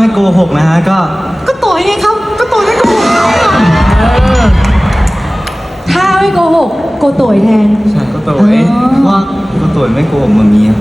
ไม่โกหกนะฮะก็ ก็ต่อยไงครับ ก็ต่อยไม่โกหกถ้าไม่โกหกโกโตยแทน ใช่ก็ต่อยว่าก็ต่อยไม่โกหกมันมีครับ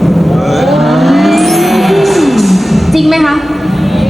จริงไหมคะ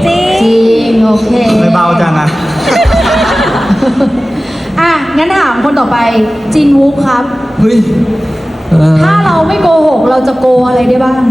จริง จริง โอเค ไม่เบาจังอะอะ งั้นถามคนต่อไปจินวุกครับ เฮ้ยเอ่อถ้าเราไม่โกหกเราจะโกอะไรได้บ้าง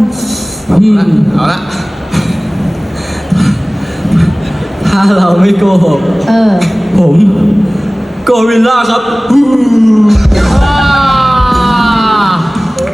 อืมเอาละ ถ้าเราไม่โกหก เออ ผมกอริลล่าครับ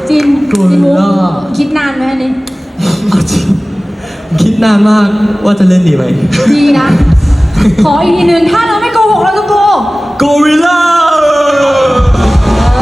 จินโกจินวุกริลลาคิดนานไหมอันนี้ เอาจริงคิดนานมากว่าจะเล่นดีไหมดีนะ ขออีกทีหนึ่งถ้าเราไม่โกหกเราจะโกกอริลล่าเอ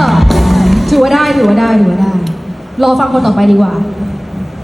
อถือว่าได้ถือว่าได้ถือว่าได้ รอฟังคนต่อไปดีกว่า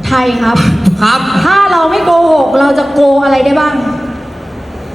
ไทยครับ ครับ ถ้าเรา ไม่โกหก เราจะโกอะไรได้บ้าง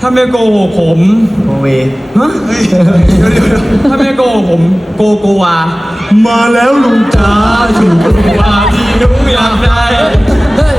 ถ้าไม่โกหกผมโกเวฮะถ้าไม่โกหกผมโกโกวา มาแล้วลุงจ้าอยู่วาที่หนูอยากได้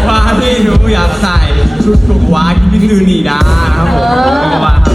วาที่หนูอยากใส่ชุดโกโกวาที่พี่คือนีดานะครับผมเออโกโกวาครับ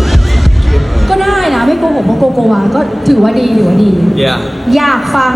ก็ได้นะ ไม่โกหกก็โกโกวาก็ถือว่าดีถือว่าดีเดี๋ยวอยากฟัง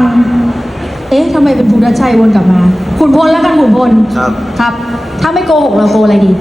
เอ๊ะทำไมเป็นภูทัชชัยวนกลับมา ขุนพลแล้วกันขุนพลครับ ครับ ถ้าไม่โกหกเราโกอะไรดี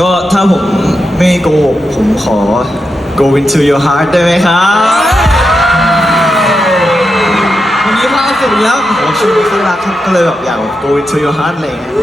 ก็ถ้าผมไม่โกหกผมขอ go into your heart ได้ไหมครับวันนี้เข้าสุดแล้วผมชื่อนี้เขารักครับก็เลยแบบอยาก go into your heart อะไรอย่างเงี้ย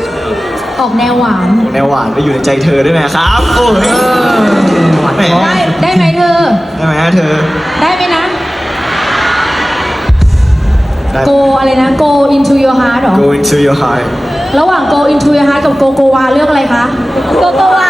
ออกแนวหวาน แนวหวานไปอยู่ในใจเธอได้ไหมครับ โอ้ยแหมได้ได้ไหมเธอ ได้ไหมฮะเธอ ได้ไหมนะ ได้โกอะไรนะ go into your heart เหรอ go into your heart ระหว่าง go into your heart กับ go go วาเลือกอะไรคะ go go วา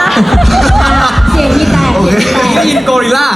เสียงมีแตกเสียงมีแตกได้ยินโกริลล่า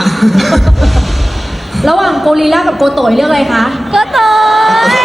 ระหว่างโกลิลล่ากับโกโตยเลือกอะไรคะโกโตย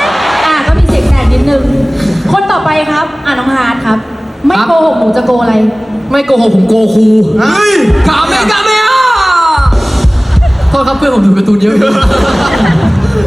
อะก็มีเสียงแตกนิดนึง คนต่อไปครับอะน้องฮาร์ดครับ ไม่ครับโกหกหนูจะโกอะไร ไม่โกหกผมโกคูเฮ้ยกาเมกาเมอะโทษครับเพื่อนผมดูการ์ตูนเยอะ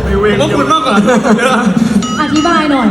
อยู่ผมว่าคุณมากกว่าอธิบายหน่อย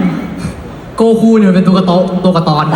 โกคูเนี่ยเป็นตัวการ์ตูนตัวการ์ตูน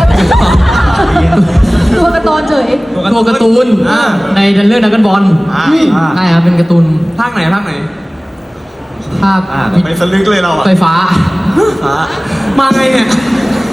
ตัวกระตอนเฉยตัวการ์ตูนอ่าในเรื่องนักกันบอลอ่าใช่ครับเป็นการ์ตูนภาคไหนภาคไหนภาคอ่าไปสลึกเลยเราอะไฟฟ้า ฟ้ามาไงเนี่ย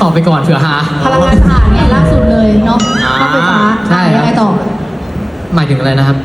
ตอบไปก่อนเผื่อหา พลังงานสะอาดเนี่ยล่าสุดเลยเนาะอ่า ภาคไฟฟ้าใช่ครับ ยังไงต่อหมายถึงอะไรนะครับ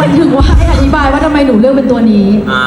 หมายถึงว่าให้อธิบายว่าทำไมหนูเลือกเป็นตัวนี้ อ่า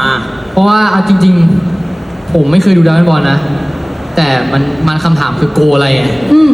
เพราะว่าเอาจริง ๆ ผมไม่เคยดูดราก้อนบอลนะ แต่มันมันคำถามคือโกอะไรไงอืม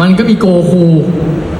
มันก็มีโกคู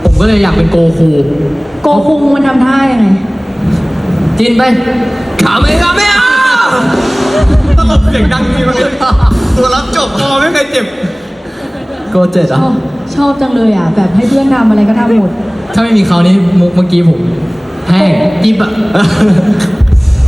ผมก็เลยอยากเป็นโกคูโกคุงมันทำท่ายังไงจินไปขาไม่ขาไม่อะตลกเสียงดังจริงเลยตัวรับจบคอไม่เคยเจ็บโกเจ็ดชอะอบชอบจังเลยอะ แบบให้เพื่อนทำอะไรก็ทำหมด ถ้าไม่มีเขานี่มุกเมื่อกี้ผมแห้งจิ๊บอะ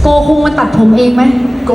โกคุงมันตัดผมเองไหม โก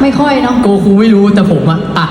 ไม่ค่อยเนาะ โกคูไม่รู้แต่ผมอะตัด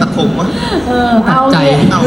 ตัดผมวะ เออตัดเอาใจสิเอา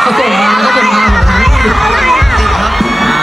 เขาส่งมาเขาส่งมาผมนะอ่า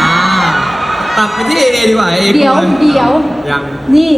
ตัดไปที่เอเอดีกว่าเอเดี๋ยว เดี๋ยว ยังนี่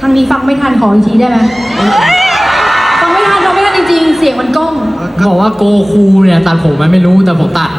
ทางนี้ฟังไม่ทันขออีกทีได้ไหมฟังไม่ทันฟังไม่ทันจริงๆ เสียงมันก้อง บอกว่าโกคูเนี่ยตัดผมไหมไม่รู้แต่ผมตัด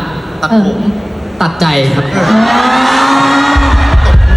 ตัดผม ตัดใจครับ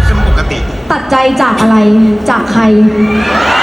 ขึ้นปกติ ตัดใจจากอะไรจากใคร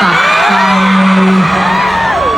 ตัดใจ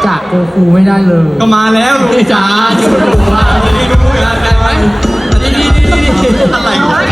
จากโกคูไม่ได้เลยก็มาแล้วลุงนี่จ้าที่คุณดูว่านี่ดูอยากได้ไหมนี่นี่นี่นี่อะไรวะไม่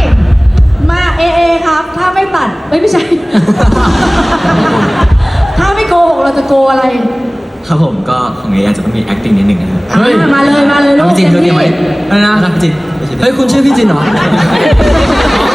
มาเอเอครับ ถ้าไม่ตัดเอ้ยไม่ใช่ ถ้าไม่โกหกเราจะโกอะไรครับผมก็ของเออาจจะต้องมี acting นิดหนึ่งนะครับเฮ้ย อะมาเลยมาเลยลูกพี่จินเต็มเขาเตรียที่มไว้อะไรนะ พี่จินเฮ้ยคุณชื่อพี่จินเหรอ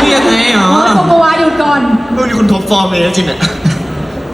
เรียกไงเหรออ๋อโกโกวาหยุดก่อนดูนี่คุณท็อปฟอร์มเองจริงเนี่ย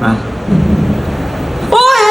มาโอ้ย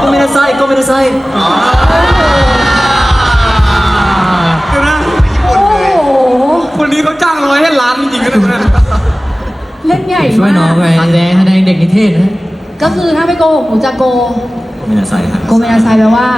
ก็ไม่ได้ไส้ก็ไม่ได้ไส้เดี๋ยวนะโอ้โหคนนี้เขาจ้างร้อยให้ล้านจริงๆนะเนี่ยเล่นใหญ่ช่วยน้องมากไงแสดงแสดงเด็กนิเทศนะก็คือถ้าไม่โกหกหนูจะโกผมไม่น่าใส่ครับโกเมนาไซแปลว่า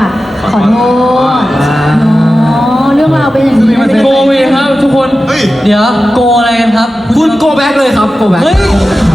ขอโทษ ย เดี๋ยวโกอะไรกันครับ คุณโกแบ็กเลยครับโกแบ็กเฮ้ย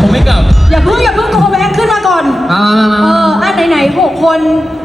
ผมไม่กลับ อย่าเพิ่งอย่าเพิ่งโกแบ็กขึ้นมาก่อนมามามาเอมาออะไหนๆหกคน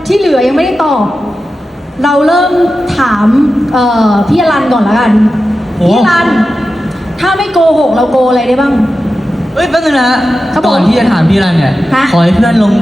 ที่เหลือยังไม่ได้ตอบ เราเริ่มถามเอ่อพี่อรันก่อนละกันโอ้พี่อรัน ถ้าไม่โกหกเราโกอะไรได้บ้าง เฮ้ยแป๊บนึงนะฮะครับผมก่อนที่จะถามพี่รันเนี่ยฮะขอให้เพื่อนลง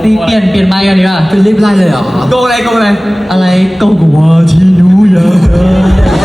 เปลี่ยนเปลี่ยนไมค์กันดีกว่าคือรีบไล่เลยเหรอ โกอะไรโกอะไร อะไรก็กว่าที่รู้อย่างเดิม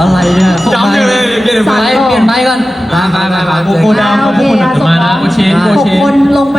อะไรเนี่ยจำอยู่เลยเปลี่ยนไปไปเปลี่ยนไมค์ก่อนมามามามาโกดาวอ่โอเคอะส่งมานะต่อโกเชนโกหกเชนคนลงไป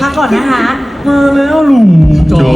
พักก่อนนะคะมาแล้วลุงจอ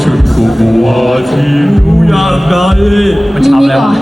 ชุดกูว่าที่รู้อยากได้มีมีก่อน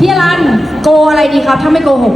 พี่อรันโกอะไรดีครับ ถ้าไม่โกหก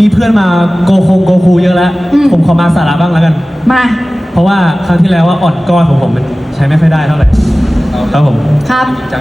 มีเพื่อนมาโกคงโกคูเยอะแล้วอืมผมขอมาสาระบ้างแล้วกัน มา เพราะว่าครั้งที่แล้วว่าอ่อนก้อนของผมมันใช้ไม่ค่อยได้เท่าไหร่ครับผม ครับโก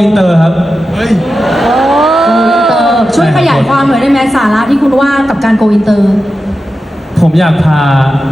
อินเตอร์ครับ เฮ้ยโกอินเตอร์ช่วยขยายความหน่อยได้ไหมสาระที่คุณว่ากับการโกอินเตอร์ ผมอยากพา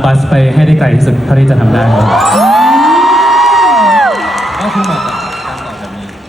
บัสไปให้ได้ไกลที่สุดเท่าที่จะทำได้ครับ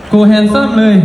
โกแฮนซัมเลย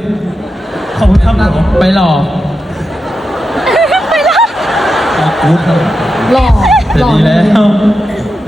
ขอบคุณครับผมไปหล่อหล่อหล่อดีแล้ว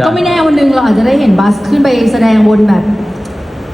ก็ไม่แน่วันหนึงเราอาจจะได้เห็นบัสขึ้นไปแสดงบนแบบ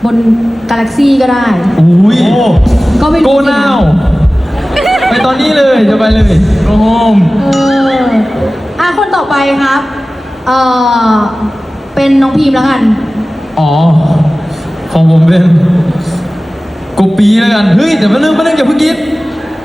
บนกาแล็กซี่ก็ได้ อุ้ยโอ้ก็ไม่โกรู้สินาวไปตอนนี้เลยจะไปเลยโกโฮมเอออะคนต่อไปครับ เออเป็นน้องพีมแล้วกัน อ๋อ ของผมเป็นโกปีแล้วกัน เฮ้ยแต่มานึงมานึงอย่าเพิ่งคิด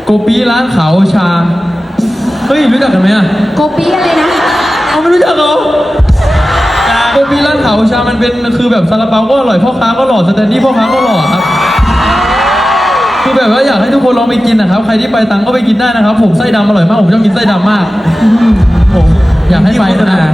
โกปีร้านขาวชา เฮ้ยรู้จักกันไหมอะโกปีอะไรนะ เอาไม่รู้จักเหรอ โกปีร้านขาวชา มันเป็นคือแบบซาลาเปาก็อร่อยพ่อค้าก็หล่อสแตนดี้พ่อค้าก็หล่อครับ คือแบบว่าอยากให้ทุกคนลองไปกินนะครับ ใครที่ไปตังก็ไปกินได้นะครับ ผมไส้ดำอร่อยมาก ผมชอบกินไส้ดำมากผมอยากให้ไปนะ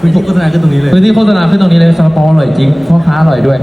คุณโฆษณาขึ้นตรงนี้เลยพื้นที่โฆษณาขึ้นตรงนี้เลยซาลาเปาอร่อยจริง พ่อค้าอร่อยด้วย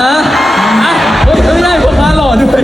ฮะอะเฮ้ยไม่ได้พ่อค้าหล่อด้วย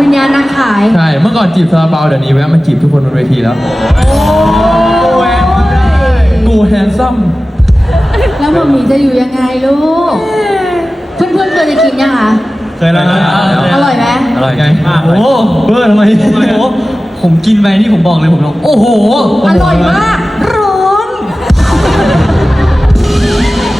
วิญญาณนักขาย ใช่ เมื่อก่อนจีบซาลาเปาเดี๋ยวนี้แวะมาจีบทุกคนบนเวทีแล้วกูแฮนซัม แล้วหมอหมีจะอยู่ยังไงลูก เพื่อนๆเคยจะกินยังคะ เคยแล้วนะอร่อยไหมอร่อยไงอะโอ้โหเบอร์ทำไมโอ้โหผมกินไปนี่ผมบอกเลยผมลองโอ้โห อร่อยมากร้อน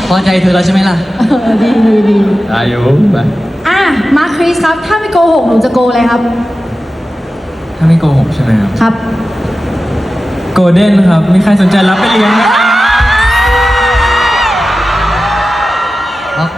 พอใจเธอแล้วใช่ไหมล่ะเออดีดีดีอายุไปอะมาคริสครับ ถ้าไม่โกหกหนูจะโกอะไรครับ ถ้าไม่โกหกใช่ไหมครับ ครับ โกลเด้นครับ มีใครสนใจรับไปเลี้ยงไหม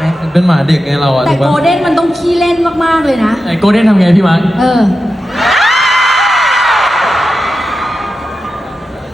ล็อกแรกเป็นหมาเด็กไงเราอะแต่ถูกโกปะลเด้นมันต้องขี้เล่นมากๆเลยนะไอ้โกลเด้นทำไงพี่มาร์คเออ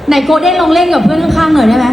ไหนโกลเด้นลองเล่นกับเพื่อนข้างๆหน่อยได้ไหม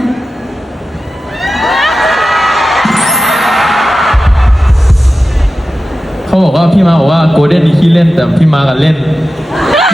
เขาบอกว่าพี่มาร์คบอกว่าโกลเด้นนี่ขี้เล่นแต่พี่มาร์คกันเล่น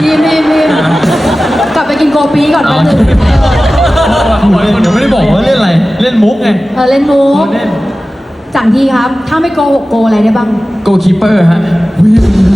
พีมพีมพีมกลับไปกินโกปีก่อนแป๊บนึงเดี๋ยวไม่ได้บอกว่าเล่นอะไร เล่นมุกไง เออเล่นมูโกฟลเด้น จังที่ครับ ถ้าไม่โกหกโกอะไรได้บ้าง โกคีเปอร์ฮะอุ๊ย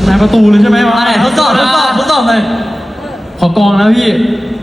นายประตูเลยใช่ไหมวะมาไหนทดสอบทดสอบทดสอบเลย ขอกองนะพี่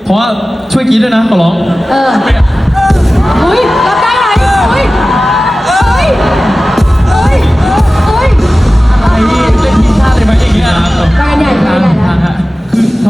เพราะว่าช่วยกรีดด้วยนะ ขอร้อง เออ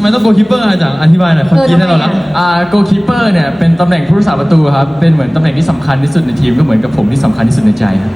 ไมต้องโกคีเปอร์อาจารย์อธิบายหน่อยเขาเออคิดให้เราแล้วทำไมอะอ่าโกคีเปอร์เนี่ยเป็นตำแหน่งผู้รักษาประตูครับ เป็นเหมือนตำแหน่งที่สำคัญที่สุดในทีมก็เหมือนกับผมที่สำคัญที่สุดในใจครับ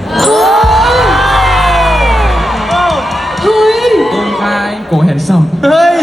เฮ้ยโกแฮนซัมเฮ้ย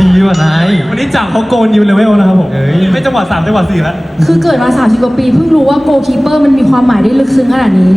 ดีว่ะนายวันนี้จังเขาโกนนิวเลเวลนะครับผมไม่จังหวะสามจังหวะสี่แล้วคือเกิดมา30กว่าปีเพิ่งรู้ว่าโกคีเปอร์มันมีความหมายได้ลึกซึ้งขนาดนี้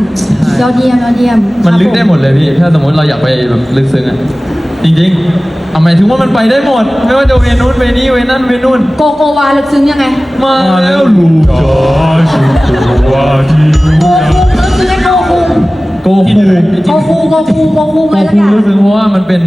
ยอดเยี่ยมยอดเยี่ยม มันครับลึกได้หมดเลยพี่ ถ้าสมมติเราอยากไปแบบลึกซึ้งอะ จริงๆเอาหมายถึงว่ามันไปได้หมด ไม่ว่าจะเวนู้นเวนี้เวนั่นเวนู่น โกโกวาลึกซึ้งยังไงมาแล้วลูกโกคุงลึกซึ้งไงโกคุงโกคูโกคูโกคูโกคูโกอะไรสักคูอย่าง รู้สึกเพราะว่ามันเป็น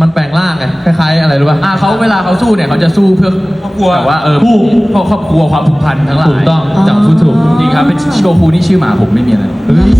มันแปลงร่างไงคล้ายๆอะไรรู้ป่ะอ่าเขาเวลาเขาสู้เนี่ยเขาจะสู้เพื่อครอบครัวแบบว่าเออผู้เพราะครอบครัวความผูกพันทั้งหลายถูกต้องจังพูดถูกจริงครับเป็นโกคูนี่ชื่อหมาผมไม่มีอะไรเฮ้ย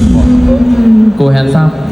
โกแฮนซัมพี่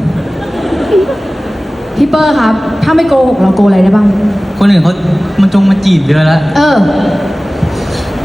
เปอร์ครับ ถ้าไม่โกหกเราโกอะไรได้บ้าง คนอื่นเขามันจงมาจีบเยอะแล้ว เออ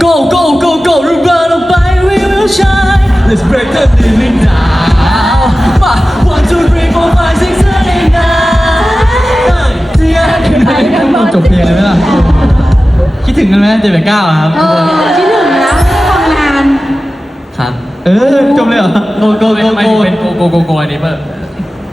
go go go go รูปเราเราไป we will shine let's break the ceiling now มา one two three four five six seven eight nine เสียองจบเพลงเลยไหมล่ะ คิดถึงกันไหมเจ็ดแปดเก้าครับ เออที่หนึ่งนะทำงาน ครับ เออจบเลยเหรอ go go go go เป็น go go go go อันนี้เปอร์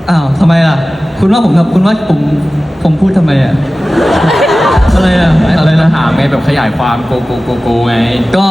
อ้าวทำไมล่ะ คุณว่าผมทำคุณว่าผมผมพูดทำไมอะ อะไรอะอะไรนะ ถามไงแบบขยายความโกโกโกโกไง ก็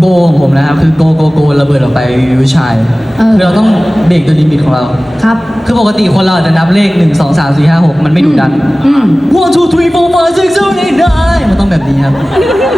โกของผมนะครับ คือโกโกโกระเบิดออกไปวิชัยเออคือเราต้องเบรกตัวลิมิตของเรา ครับ คือปกติคนเราอาจจะนับเลข 1 2 3 4 5 6 มันไม่ดุดัน อืม one two three four five six seven eight nine มันต้องแบบนี้ครับ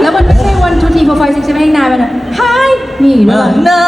แล้วมันไม่ใช่ one two three four five six seven eight nine มันอะ hi นี่หรือเปล่านา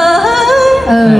ยเออ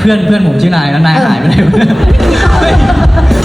ว่านายเนี่ยเพื่อนเพื่อนผมชื่อนายแล้วนายหายไปไหน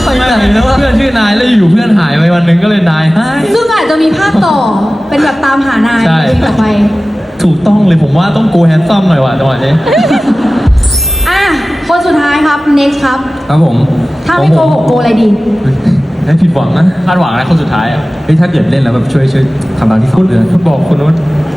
ไปไหนแล้ววะเพื่อนชื่อนายแล้วอยู่ๆเพื่อนหายไปวันหนึงก็เลยนายหายซึ่งอาจจะมีภาคต่อเป็นแบบตามหานายใช่เพลงต่อไป ถูกต้องเลยผมว่าต้องโกแฮนซัมหน่อยว่ะจังหวะนี้อะคนสุดท้ายครับ next ครับครับผม ถ้าไม่โกหกโกอะไรดีให้ผิดหวังนะคาดหวังนะคนสุดท้ายอะเฮ้ยถ้าเกิดเล่นแล้วแบบช่วยช่วยทำตามที่สอคุนณเดือนคุณบอกคุณนุช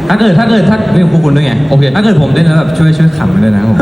ถ้าเกิดถ้าเกิดถ้าเรื่องพวกคุณด้วยไงโอเคถ้าเกิดผมเล่นแล้วแบบช่วยช่วยขำกันด้วยนะครับผม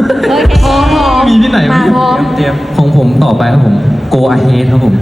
พร้อมพร้อมมีที่ไหนมาพร้อมเตรียมของผมต่อไปครับผม go ahead ครับผม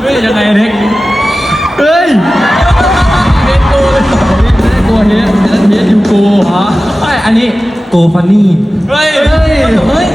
เฮ้ยยังไงเด็กเฮ้ยเฮดโกเลยไม่ได้โกเฮดเฮดยูโกอ๋อไม่อันนี้ go funny เฮ้ยเฮ้ยเฮ้ย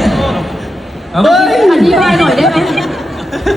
ครับเฮ้ยอธิบายหน่อยได้ไหม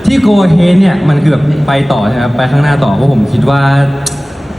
ที่ go ahead เนี่ยมันคือแบบไปต่อใช่ไหมครับไปข้างหน้าต่อเพราะผมคิดว่า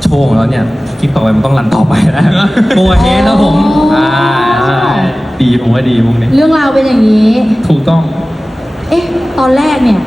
โชว์ของเราเนี่ย คลิปต่อไปมันต้องรันต่อไปนะ go ahead ครับผมอ่าใช่ดีผมว่าดีมุกนี้ เรื่องราวเป็นอย่างนี้ ถูกต้อง เอ๊ะ ตอนแรกเนี่ย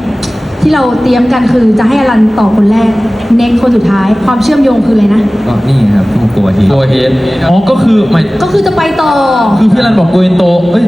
ที่เราเตรียมกันคือจะให้อลันต่อคนแรก เน็กคนสุดท้าย ความเชื่อมโยงคืออะไรนะ ก็นี่ครับพวก go ahead โกเฮดอ๋อ ก็คือหมายก็คือจะไปต่อ คือพี่รันบอกโกอินโต เอ้ย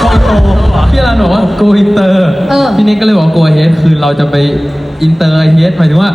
โกอินโตพี่รันบอกว่าโกอินเตอร์ เออ พี่นิกก็เลยบอกโกเฮดคือเราจะไป อินเตอร์ไอเฮดหมายถึงว่า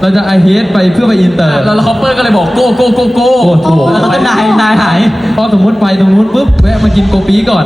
เราจะไอเฮดไปเพื่อไปอินเตอร์ แล้วคอปเปอร์ก็เลยบอกโกโกโกโกโอ้โหแล้วก็นายนายหายพอสมมติไปตรงนู้นปุ๊บแวะมากินโกปีก่อน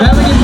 แวะมากิน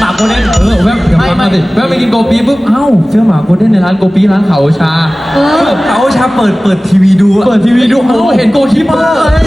หมาโกเด้นเออแวะเดี๋ยวฟังมาสิแวะมากินโกปีปุ๊บเอ้าเจอหมาโกเด้นในร้านโกปีร้านเขาชาเออเขาชาเปิดเปิดทีวีดูอะเปิดทีวีดูเอ้าเห็นโกคิปเปอร์เลย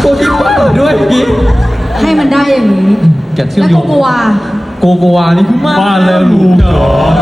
โกคิปเปอร์ด้วยเมื่อกี้ให้มันได้อย่างนี้ แกะเชื่อแล้มวโยโกง โกวา โกโกวานี่คือมากบ้านแล้วลูกเหรอไ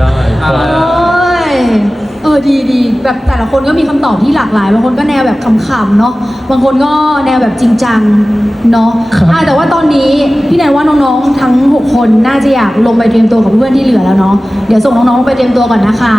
ด้โอ้ยเออดีดีแบบแต่ละคนก็มีคำตอบที่หลากหลายบางคนก็แนวแบบขำๆเนาะบางคนก็แนวแบบจริงจังเนาะอะแต่ว่าตอนนี้พี่แนนว่าน้องๆทั้ง6คนน่าจะอยากลงไปเตรียมตัวกับเพื่อนที่เหลือแล้วเนาะเดี๋ยวส่งน้องๆลงไปเตรียมตัวก่อนนะคะ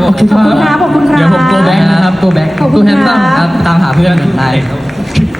โอเคขอบคคุณครัรับบขอบคุณครับ เดี๋ยวผม go back นะครับ go back ขอบคุณครับครับตามหาเพื่อนนาย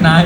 นาย